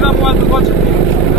Tira a moeda do lote aqui.